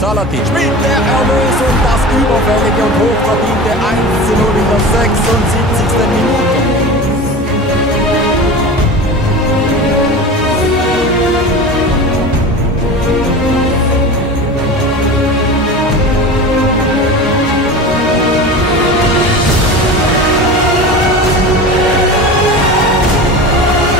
Salatin spielt der der Erlösung das überfällige und hochverdiente